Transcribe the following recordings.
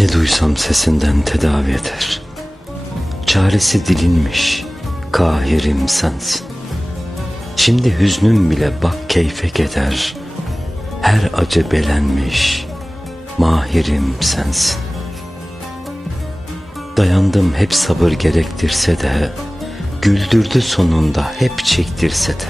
Ne duysam sesinden tedavi eder. Çaresi dilinmiş, kahirim sensin. Şimdi hüznüm bile bak keyfe keder. Her acı belenmiş, mahirim sensin. Dayandım hep sabır gerektirse de, güldürdü sonunda hep çektirse de,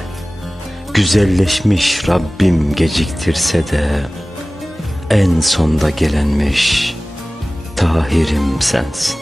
güzelleşmiş Rabbim geciktirse de, en sonda gelenmiş, Tahirim sensin.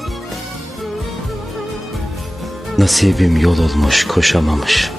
Nasibim yol olmuş koşamamış.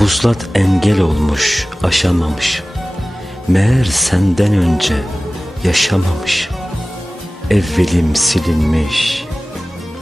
Vuslat engel olmuş aşamamış. Meğer senden önce yaşamamış. Evvelim silinmiş.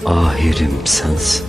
Ahirim sensin.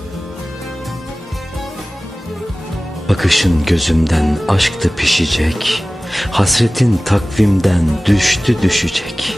Bakışın gözümden aşktı pişecek. Hasretin takvimden düştü düşecek.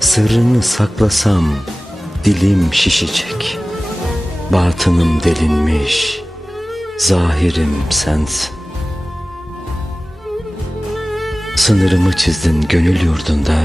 Sırrını saklasam dilim şişecek. Batınım delinmiş. Zahirim sensin. Sınırımı çizdin gönül yurdunda.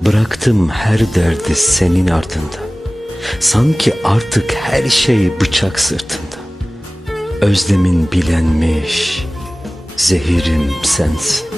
Bıraktım her derdi senin ardında. Sanki artık her şey bıçak sırtında. Özlemin bilenmiş. Zehirim sensin.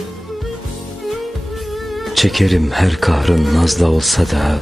Çekerim her kahrın nazla olsa da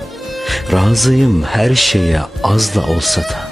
Razıyım her şeye az da olsa da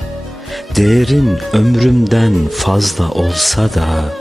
Değerin ömrümden fazla olsa da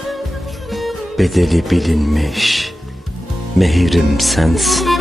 Bedeli bilinmiş Mehirim sensin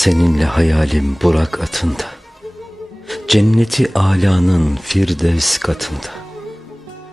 Seninle hayalim Burak atında. Cenneti alanın firdevs katında.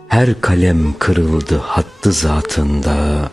Her kalem kırıldı hattı zatında.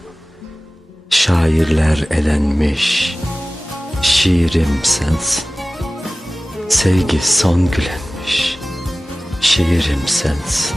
Şairler elenmiş Şiirim sensin. Sevgi son gülenmiş Şiirim sensin.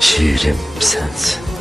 Şiirim sensin